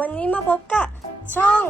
วันนี้มาพบกับช่อง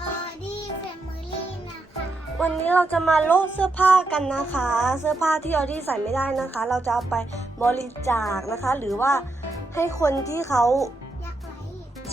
ออดี้แฟมิลี่นะคะ วันนี้เราจะมาโลดเสื้อผ้ากันนะคะ เสื้อผ้าที่ออดี้ใส่ไม่ได้นะคะ เราจะเอาไปบริจาคนะคะ หรือว่าให้คนที่เขาอยากไว้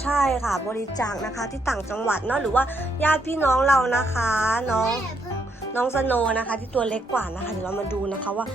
ใช่ค่ะบริจาคนะคะ ที่ต่างจังหวัดเนาะหรือว่าญาติพี่น้องเรานะคะน้องแม่เพิ่งน้องสโนว์นะคะ ที่ตัวเล็กกว่านะคะเดี๋ยวเรามาดูนะคะว่า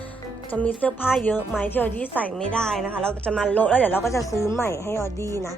จะมีเสื้อผ้าเยอะไหมที่ออดี้ใส่ไม่ได้นะคะ เราจะมาโละแล้วเดี๋ยวเราก็จะซื้อใหม่ให้ออดี้นะ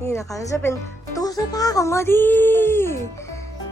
นี่นะคะจะเป็นตู้เสื้อผ้าของออดี้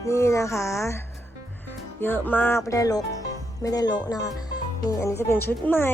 นี่นะคะ เยอะมากไม่ได้ลกไม่ได้โลนะคะนี่อันนี้จะเป็นชุดใหม่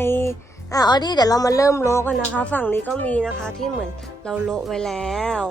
อะออดี้เดี๋ยวเรามาเริ่มโลกันนะคะ ฝั่งนี้ก็มีนะคะที่เหมือนเราโลไว้แล้ว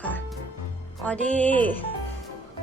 ค่ะออดี้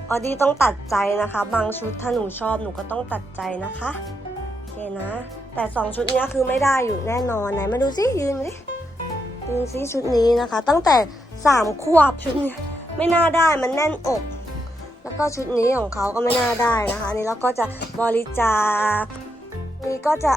ออดี้ต้องตัดใจนะคะ บางชุดถ้าหนูชอบหนูก็ต้องตัดใจนะคะโอเคนะ แต่สองชุดนี้คือไม่ได้อยู่แน่นอนไหนมาดูซิยืนมาดิ ยืนซิชุดนี้นะคะ ตั้งแต่สามขวบชุดนี้ไม่น่าได้มันแน่นอก แล้วก็ชุดนี้ของเขาก็ไม่น่าได้นะคะอันนี้เราก็จะบริจาคนี่ก็จะ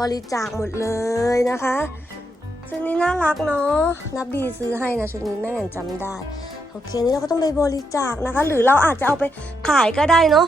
บริจาคหมดเลยนะคะชุดนี้น่ารักเนาะนับดีซื้อให้นะชุดนี้แม่แหม่มจำได้โอเคนี่เราก็ต้องไปบริจาคนะคะ หรือเราอาจจะเอาไปขายก็ได้เนาะ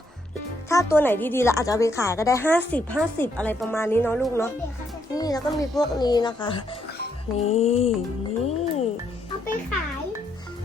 ถ้าตัวไหนดีๆเราอาจจะเอาไปขายก็ได้ 50 50 อะไรประมาณนี้เนาะลูกเนาะนี่แล้วก็มีพวกนี้นะคะ นี่นี่เอาไปขาย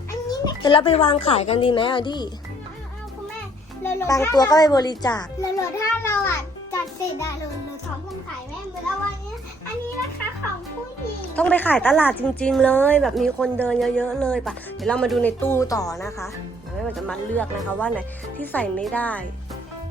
อันนี้นะเดี๋ยวเราไปวางขายกันดีไหมอะดิเอาเอาคุณแม่เราเราบางตัวก็ไปบริจาค เราเราถ้าเราอะจัดเสร็จอะเราเราสองคนขายแม่มือละวันเนี้ยอันนี้นะคะของผู้หญิงต้องไปขายตลาดจริง ๆ เลย แบบมีคนเดินเยอะๆเลยปะเดี๋ยวเรามาดูในตู้ต่อนะคะเดี๋ยวแม่มันจะมาเลือกนะคะว่าไหนที่ใส่ไม่ได้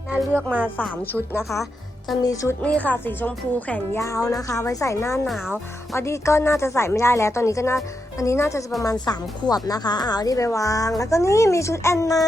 น่าเลือกมา 3 ชุดนะคะ จะมีชุดนี่ค่ะ สีชมพูแขนยาวนะคะ ไว้ใส่หน้าหนาวออดี้ก็น่าจะใส่ไม่ได้แล้ว ตอนนี้ก็น่าอันนี้น่าจะประมาณ 3 ขวบนะคะเอาออดี้ไปวาง แล้วก็นี่มีชุดแอนนา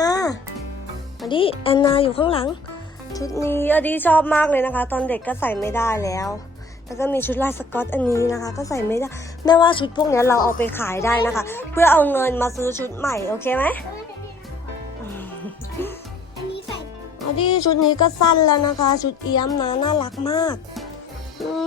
ออดี้แอนนาอยู่ข้างหลัง ชุดนี้ออดี้ชอบมากเลยนะคะ ตอนเด็กก็ใส่ไม่ได้แล้วแล้วก็มีชุดลายสกอตอันนี้นะคะ ก็ใส่ไม่ได้แม่ว่าชุดพวกนี้เราเอาไปขายได้นะคะ เพื่อเอาเงินมาซื้อชุดใหม่ โอเคไหม เอาที่ชุดนี้ก็สั้นแล้วนะคะ ชุดเอี้ยมนะน่ารักมาก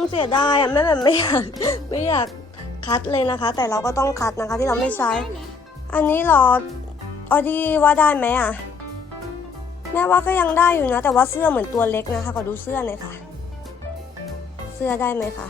เสียดายอะแม่แบบไม่อยากไม่อยากคัดเลยนะคะ แต่เราก็ต้องคัดนะคะที่เราไม่ใช้ อันนี้เหรอออดี้ว่าได้ไหมอะแม่ว่าก็ยังได้อยู่นะ แต่ว่าเสื้อเหมือนตัวเล็กนะคะขอดูเสื้อหน่อยค่ะ เสื้อได้ไหมคะ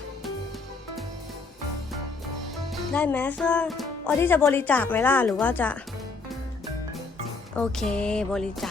ได้ไหมเสื้อออดี้จะบริจาคไหมล่ะหรือว่าจะ โอเค บริจาค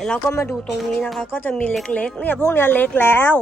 ดี๋ยวเราก็มาดูตรงนี้นะคะ ก็จะมีเล็กๆ เนี่ยพวกเนี้ยเล็กแล้ว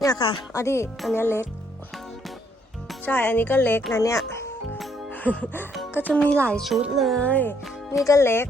เนี่ยค่ะเอันนี้อันเนี้ยเล็ก ใช่อันนี้ก็เล็กนะเนี่ย ก็จะมีหลายชุดเลย นี่ก็เล็ก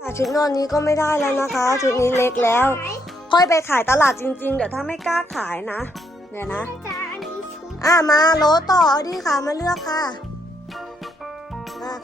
อะชุดนอนนี้ก็ไม่ได้แล้วนะคะ ชุดนี้เล็กแล้ว ค่อยไปขายตลาดจริง ๆ เดี๋ยวถ้าไม่กล้าขายนะ เดี๋ยวนะจะอันนี้ชุดอะมาโลต่อเอาดิค่ะมาเลือกค่ะมา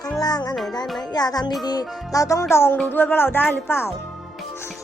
ข้างล่างอันไหนได้ไหมอย่าทำดีๆ เราต้องลองดูด้วยว่าเราได้หรือเปล่า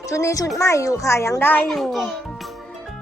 ชุดนี้ชุดใหม่อยู่ค่ะยังได้อยู่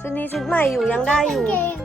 ชุดนี้ชุดใหม่อยู่ยังได้อยู่กางเกง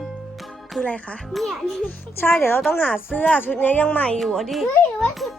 คืออะไรคะเนี่ยนี่ใช่เดี๋ยวเราต้องหาเสื้อชุดนี้ยังใหม่อยู่เอาดิเฮ้ยหรือว่าชุด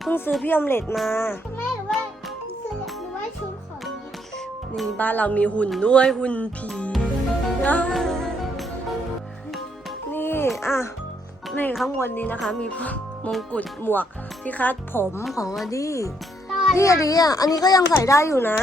เพิ่งซื้อพี่อมเล็ตมาคุณแม่หรือว่าเสื้อหรือว่าชุดของนี้นี่บ้านเรามีหุ่นด้วยหุ่นผีอ่านี่อะในข้างบนนี้นะคะมีพวก มงกุฎหมวกที่คาดผมของอดี้ตอนนี่อดีอะอันนี้ก็ยังใส่ได้อยู่นะ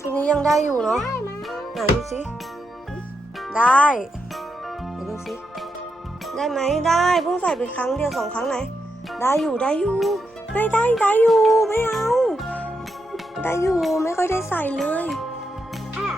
ชุดนี้ยังได้อยู่เนาะได้มาไหนดูสิได้ไหนดูสิได้ไหมได้เพิ่งใส่ไปครั้งเดียวสองครั้งไหน ได้อยู่ได้อยู่ไม่ได้ได้อยู่ไม่เอา ได้อยู่ไม่ค่อยได้ใส่เลยอะ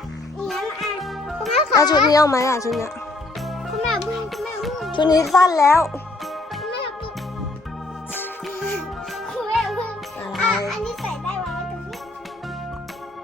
งั้นอะคุณแม่คะเอาชุดนี้เอาไหมอะชุดเนี้ยคุณแม่พูดคุณแม่พูดชุดนี้สั้นแล้ว อะไรอะอันนี้ใส่ได้วางไว้ตรงนี้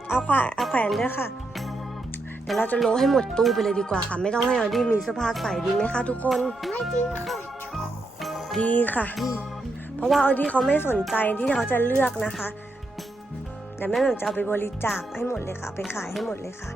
เอาแขวนเอาแขวนด้วยค่ะ เดี๋ยวเราจะโละให้หมดตู้ไปเลยดีกว่าค่ะ ไม่ต้องให้ออดี้มีเสื้อผ้าใส่ดีไหมคะทุกคน ไม่จริงค่ะดีค่ะ เพราะว่าออดี้เขาไม่สนใจที่เขาจะเลือกนะคะเดี๋ยวแม่แหม่มจะเอาไปบริจาคให้หมดเลยค่ะเอาไปขายให้หมดเลยค่ะ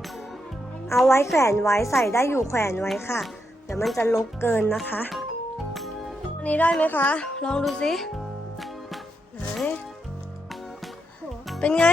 เอาไว้แขวนไว้ใส่ได้อยู่แขวนไว้ค่ะ เดี๋ยวมันจะลกเกินนะคะ อันนี้ได้ไหมคะ ลองดูสิ เป็นไง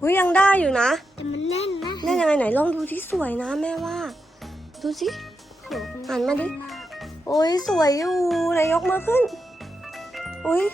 หุยยังได้อยู่นะ แต่มันแน่นนะแน่นยังไงไหนลองดูที่สวยนะแม่ว่า ดูสิโหหันมาดิโโอ้ยสวยอยู่ไหนยกมือขึ้น อุ้ย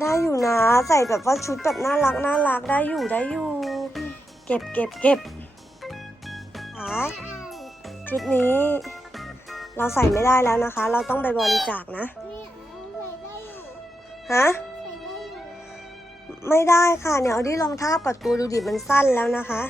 ได้อยู่นะ ใส่แบบว่าชุดแบบน่ารักน่ารักได้อยู่ได้อยู่ เก็บเก็บเก็บขาชุดนี้ เราใส่ไม่ได้แล้วนะคะ เราต้องไปบริจาคนะเนี่ยใส่ได้อยู่ฮะใส่ได้อยู่ ไม่ได้ค่ะเนี่ยเอาดิลองทาบกับตัวดูดิมันสั้นแล้วนะคะ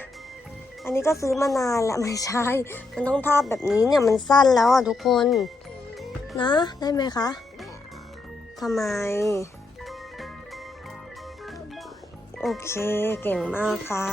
อันนี้ก็ซื้อมานานแล้วไม่ใช่ มันต้องทาบแบบนี้เนี่ยมันสั้นแล้วอะทุกคน นะ ได้ไหมคะทำไม โอเคเก่งมากค่ะ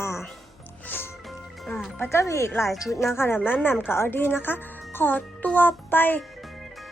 อ่าปัจจุบันอีกหลายชุดนะคะเดี๋ยวแม่แหม่มกับออดี้นะคะ ขอตัวไป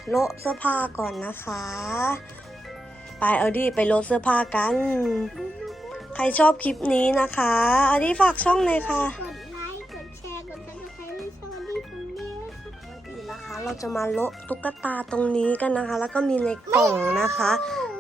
โละเสื้อผ้าก่อนนะคะ ไปออดี้ไปโละเสื้อผ้ากัน ใครชอบคลิปนี้นะคะออดี้ฝากช่องเลยค่ะ กดไลค์กดแชร์กดซับสไครต์ให้ช่องดีตรงนี้นะคะดีนะคะเราจะมาโละตุ๊กตาตรงนี้กันนะคะ แล้วก็มีในกล่องนะคะ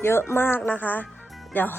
เยอะมากนะคะ เดี๋ยว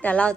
เดี๋ยวเรา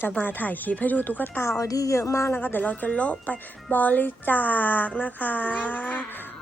จะมาถ่ายคลิปให้ดูตุ๊กตาออดี้เยอะมากนะคะ เดี๋ยวเราจะโละไปบริจาคนะคะ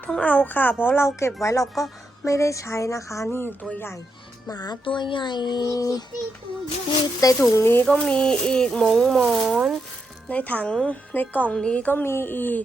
ต้องเอาค่ะ เพราะเราเก็บไว้เราก็ไม่ได้ใช้นะคะ นี่ตัวใหญ่ หมาตัวใหญ่ตีตัวเยอะนี่ในถุงนี้ก็มีอีกหมงหมอน ในถังในกล่องนี้ก็มีอีก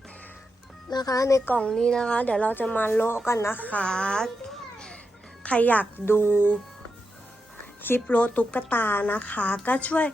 นะคะ ในกล่องนี้นะคะ เดี๋ยวเราจะมาโละกันนะคะ ใครอยากดูคลิปโละตุ๊กตานะคะ ก็ช่วย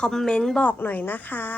คอมเมนต์บอกหน่อยนะคะ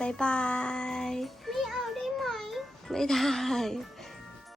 บ๊ายบาย ไม่เอาได้ไหม ไม่ได้